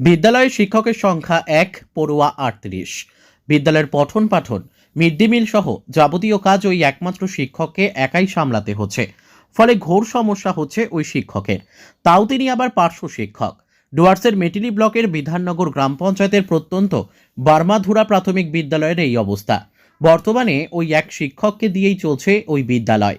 বিদ্যালয়ে শিক্ষকের সংখ্যা এক, পড়ুয়া আটত্রিশ। বিদ্যালয়ের পঠন পাঠন মিড ডে মিল সহ যাবতীয় কাজ ওই একমাত্র শিক্ষককে একাই সামলাতে হচ্ছে। ফলে ঘোর সমস্যা হচ্ছে ওই শিক্ষকের। তাও তিনি আবার পার্শ্ব শিক্ষক। ডুয়ার্সের মেটিলি ব্লকের বিধাননগর গ্রাম পঞ্চায়েতের প্রত্যন্ত বার্মাধুরা প্রাথমিক বিদ্যালয়ের এই অবস্থা। বর্তমানে ওই এক শিক্ষককে দিয়েই চলছে ওই বিদ্যালয়।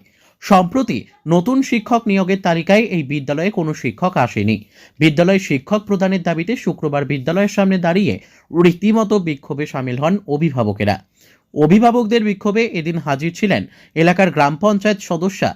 সম্প্রতি নতুন শিক্ষক নিয়োগের তালিকায় এই বিদ্যালয়ে কোনো শিক্ষক আসেনি। বিদ্যালয়ে শিক্ষক প্রদানের দাবিতে শুক্রবার বিদ্যালয়ের সামনে দাঁড়িয়ে রীতিমতো বিক্ষোভে সামিল হন অভিভাবকেরা। অভিভাবকদের বিক্ষোভে এদিন হাজির ছিলেন এলাকার গ্রাম পঞ্চায়েত সদস্যা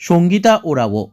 সঙ্গীতা ওরাও।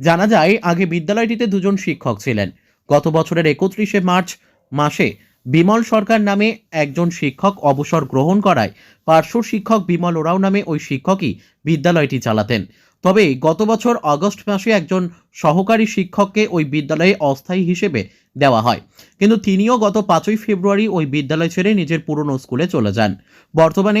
জানা যায়, আগে বিদ্যালয়টিতে দুজন শিক্ষক ছিলেন। গত বছরের একত্রিশে মার্চ মাসে বিমল সরকার নামে একজন শিক্ষক অবসর গ্রহণ করায় পার্শ্ব শিক্ষক বিমল ওরাও নামে ওই শিক্ষকই বিদ্যালয়টি চালাতেন। তবে গত বছর আগস্ট মাসে একজন সহকারী শিক্ষককে ওই বিদ্যালয়ে অস্থায়ী হিসেবে দেওয়া হয়। কিন্তু তিনিও গত পাঁচই ফেব্রুয়ারি ওই বিদ্যালয় ছেড়ে নিজের পুরনো স্কুলে চলে যান। বর্তমানে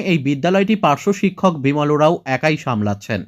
এই বিদ্যালয়টি পার্শ্ব শিক্ষক বিমল ওরাও একাই সামলাচ্ছেন।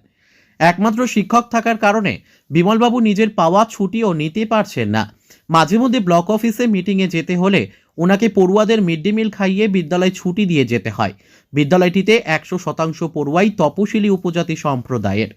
একমাত্র শিক্ষক থাকার কারণে বিমলবাবু নিজের পাওয়া ছুটিও নিতে পারছেন না। মাঝে মধ্যে ব্লক অফিসে মিটিংয়ে যেতে হলে ওনাকে পড়ুয়াদের মিড ডে মিল খাইয়ে বিদ্যালয় ছুটি দিয়ে যেতে হয়। বিদ্যালয়টিতে একশো শতাংশ পড়ুয়াই তপশিলি উপজাতি সম্প্রদায়ের।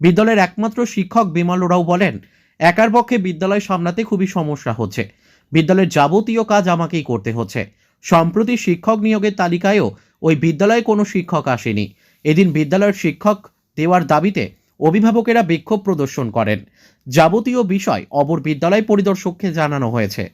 বিদ্যালয়ের একমাত্র শিক্ষক বিমল ওরাও বলেন, একার পক্ষে বিদ্যালয় সামলাতে খুবই সমস্যা হচ্ছে। বিদ্যালয়ের যাবতীয় কাজ আমাকেই করতে হচ্ছে। সম্প্রতি শিক্ষক নিয়োগের তালিকায়ও ওই বিদ্যালয়ে কোনো শিক্ষক আসেনি। এদিন বিদ্যালয়ের শিক্ষক দেওয়ার দাবিতে অভিভাবকেরা বিক্ষোভ প্রদর্শন করেন। যাবতীয় বিষয় অবর বিদ্যালয় পরিদর্শককে জানানো হয়েছে।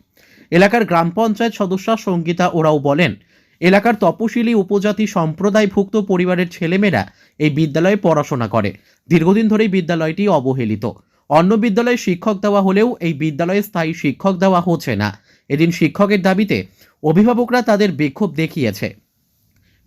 এলাকার গ্রাম পঞ্চায়েত সদস্যা সঙ্গীতা ওরাও বলেন, এলাকার তপশিলি উপজাতি সম্প্রদায়ভুক্ত পরিবারের ছেলেমেয়েরা এই বিদ্যালয়ে পড়াশোনা করে। দীর্ঘদিন ধরেই বিদ্যালয়টি অবহেলিত। অন্য বিদ্যালয়ে শিক্ষক দেওয়া হলেও এই বিদ্যালয়ে স্থায়ী শিক্ষক দেওয়া হচ্ছে না। এদিন শিক্ষকের দাবিতে অভিভাবকরা তাদের বিক্ষোভ দেখিয়েছে।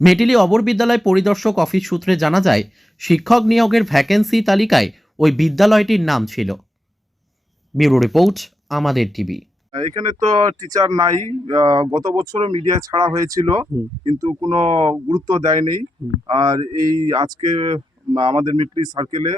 মেটিলি অবর বিদ্যালয় পরিদর্শক অফিস সূত্রে জানা যায়, শিক্ষক নিয়োগের ভ্যাকেন্সি তালিকায় ওই বিদ্যালয়টির নাম ছিল। ব্যুরো রিপোর্ট, আমাদের টিভি। এখানে তো টিচার নাই। গত বছরও মিডিয়া ছাড়া হয়েছিল কিন্তু কোনো গুরুত্ব দেয়নি। আর এই আজকে আমাদের মিটলি সার্কেলে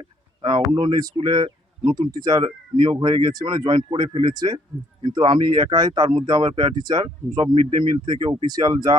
অন্য অন্য স্কুলে নতুন টিচার নিয়োগ হয়ে গেছে মানে জয়েন্ট করে ফেলেছে। কিন্তু আমি একাই তার মধ্যে আবার প্যারা টিচার সব মিড ডে মিল থেকে অফিসিয়াল যা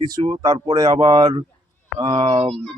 কিছু তারপরে আবার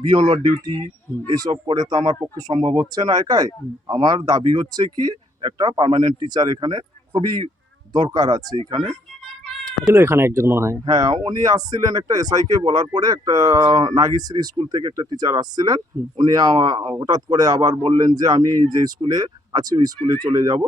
বিওলোর ডিউটি। এসব করে তো আমার পক্ষে সম্ভব হচ্ছে না একাই। আমার দাবি হচ্ছে কি একটা পার্মানেন্ট টিচার এখানে খুবই দরকার আছে এখানে। ছিল এখানে একজন মনে হয়। হ্যাঁ উনি আসছিলেন একটা এসআই কে বলার পরে একটা নাগিশ্রী স্কুল থেকে একটা টিচার আসছিলেন। উনি হঠাৎ করে আবার বললেন যে আমি যে স্কুলে আছি ওই স্কুলে চলে যাব।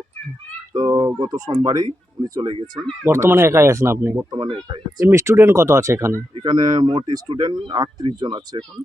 তো গত সোমবারই উনি চলে গেছেন। বর্তমানে একাই আছেন আপনি? বর্তমানে একাই আছে। এমনি স্টুডেন্ট কত আছে এখানে? এখানে মোট স্টুডেন্ট আটত্রিশ জন আছে এখন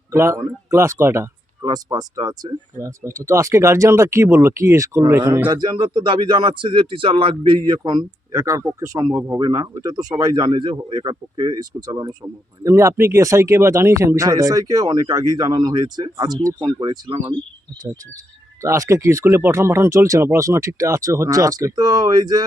ক্লাস কয়টা? ক্লাস পাঁচটা আছে। ক্লাস পাঁচটা। তো আজকে গার্জিয়ানরা কি বলল? কি করল এখানে? গার্জিয়ানরা তো দাবি জানাচ্ছে যে টিচার লাগবেই এখন। একার পক্ষে সম্ভব হবে না। ওইটা তো সবাই জানে যে একার পক্ষে স্কুল চালানো সম্ভব হয় এমনি আপনি কি এসআই কে বা জানিয়েছেন হ্যাঁ বিষয়টা? এসআই কে অনেক আগেই জানানো হয়েছে। আজকেও ফোন করেছিলাম আমি। আচ্ছা আচ্ছা আচ্ছা। তো আজকে কি স্কুলে পঠন পাঠন চলছে না? পড়াশোনা ঠিক আছে হচ্ছে হ্যাঁ, আজকে? তো এই যে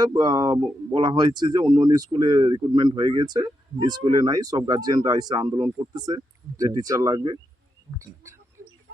বলা হয়েছে যে অন্য অন্য স্কুলে রিক্রুটমেন্ট হয়ে গেছে। স্কুলে নাই সব গার্জিয়ানরা এসে আন্দোলন করতেছে যে আচ্ছা, টিচার লাগবে।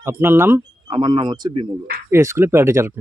আপনার নাম? আমার নাম হচ্ছে বিমল এই স্কুলে প্যারা টিচার আপনি?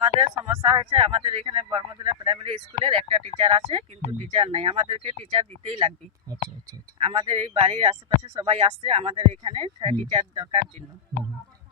আমাদের সমস্যা হয়েছে আমাদের এখানে বর্মধুরা প্রাইমারি স্কুলের একটা টিচার আছে কিন্তু টিচার নাই। আমাদেরকে টিচার দিতেই লাগবে। আচ্ছা আচ্ছা আচ্ছা। আমাদের এই বাড়ির আশেপাশে সবাই আসছে আমাদের এখানে টিচার দরকার জন্য।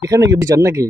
এখানে কি টিচার নাকি?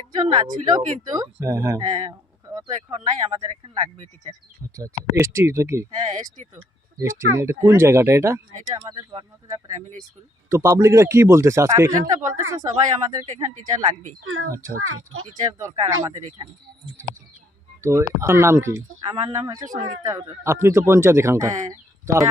একজন না ছিল কিন্তু। হ্যাঁ হ্যাঁ। হ্যাঁ, অত এখন নাই আমাদের এখানে লাগবে টিচার। আচ্ছা আচ্ছা। এসটি নাকি? হ্যাঁ এসটি তো। এসটি এটা কোন জায়গাটা এটা? এটা আমাদের প্রাইমারি স্কুল তো পাবলিকরা কি বলতেছে আজকে এখানে? তো বলতেছে সবাই আমাদেরকে এখানে টিচার লাগবে। আচ্ছা আচ্ছা আচ্ছা। টিচার দরকার আমাদের এখানে। আচ্ছা, আচ্ছা। তো আপনার নাম কি? আমার নাম হচ্ছে সঙ্গীতা আপনি তো পঞ্চায়েত এখানকার। হ্যাঁ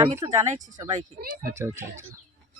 আমি তো জানাইছি সবাইকে। আচ্ছা আচ্ছা আচ্ছা।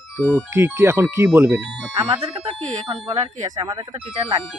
তো কি কি এখন কি বলবেন আমাদেরকে তো কি এখন বলার কি আছে? আমাদেরকে তো টিচার লাগবে।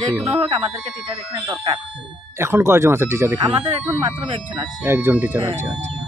যে কোনো হোক আমাদেরকে টিচার এখানে দরকার। এখন কয়জন আছে টিচার এখানে? আমাদের এখন মাত্র একজন আছে। একজন টিচার হ্যাঁ। আছে আচ্ছা।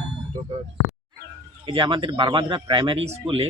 এই যে আমাদের বারবাধরা প্রাইমারি স্কুলে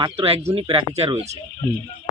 মাত্র একজনই প্যারা টিচার রয়েছে।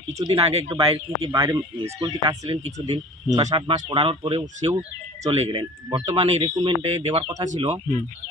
কিছুদিন আগে একটু বাইরে থেকে বাইরে স্কুল থেকে আসছিলেন কিছুদিন। ছয় সাত মাস পড়ানোর পরেও সেও চলে গেলেন। বর্তমানে রিক্রুটমেন্টে দেওয়ার কথা ছিল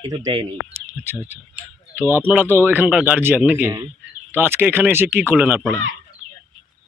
কিন্তু দেয়নি। আচ্ছা আচ্ছা। তো আপনারা তো এখানকার গার্জিয়ান নাকি? হ্যাঁ। তো আজকে এখানে এসে কি করলেন আপনারা?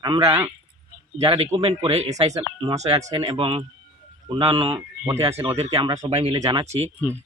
আমরা যারা রিক্রুটমেন্ট করে এসআই মহাশয় আছেন এবং অন্যান্য পথে আছেন ওদেরকে আমরা সবাই মিলে জানাচ্ছি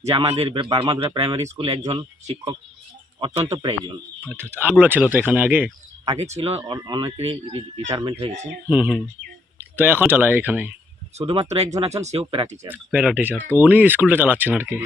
যে আমাদের বারমাদুরা প্রাইমারি স্কুলে একজন শিক্ষক অত্যন্ত প্রয়োজন। আচ্ছা আচ্ছা। আগগুলো ছিল তো এখানে আগে? আগে ছিল অনেকেরই রিটায়ারমেন্ট হয়ে গেছে। হুম হুম। তো এখন চালায় এখানে? শুধুমাত্র একজন আছেন সেও প্যারা টিচার প্যারা টিচার তো উনি স্কুলটা চালাচ্ছেন আর কি?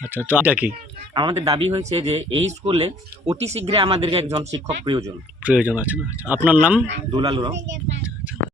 আচ্ছা তো এটা কি? আমাদের দাবি হয়েছে যে এই স্কুলে অতি শীঘ্রই আমাদেরকে একজন শিক্ষক প্রয়োজন। প্রয়োজন আছে না। আচ্ছা, আপনার নাম? দুলালুরাও।